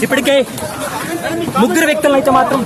ఇప్పటికే ముగ్గురు వ్యక్తులను అయితే మాత్రం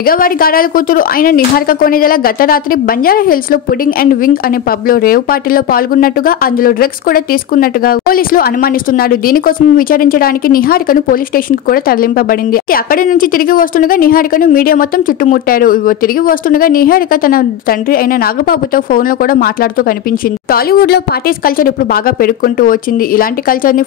ఇగవాడి గారాల కూతురు అయిన నిహారిక కోనేదల గత రాత్రి బంజారా హిల్స్లో పుడింగ్ అండ్ వింగ్ అనే పబ్లో రేవ్ పార్టీలో పాల్గొన్నట్టుగా అందులో డ్రగ్స్ కూడా తీసుకున్నట్టుగా కేసులో అనుమానిస్తున్నారు దీనికోసం విచారించడానికి నిహారికను పోలీస్ స్టేషన్కు కూడా తరలింపబడింది. అక్కడ నుంచి తిరిగి వస్తుండగా నిహారికను మీడియా మొత్తం చుట్టుముట్టారు. తిరిగి వస్తుండగా నిహారిక తన తండ్రి అయిన నాగబాబుతో ఫోన్లో కూడా మాట్లాడుతూ కనిపించింది. టాలీవుడ్లో పార్టీస్ కల్చర్ ఇప్పుడు బాగా పెరుగుకుంటూ వచ్చింది. ఇలాంటి కల్చర్ని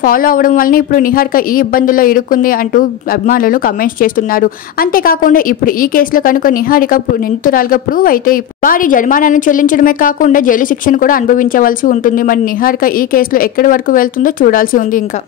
ఫాలో అవడం వల్ల ఇప్పుడు నిహారిక ఈ ఇబ్బందుల్లో ఇరుక్కుంది అంటూ అభిమానులు కమెంట్స్ చేస్తున్నారు. అంతేకాకుండా ఇప్పుడు ఈ కేసులో కనుక నిహారిక నిందితురాలుగా ప్రూవ్ అయితే భారీ జరిమానాను చెల్లించడమే కాకుండా జైలు శిక్షను కూడా అనుభవించవలసి ఉంటుంది. మరి నిహారిక ఈ కేసులో ఎక్కడి వరకు వెళ్తుందో చూడాల్సి ఉంది ఇంకా.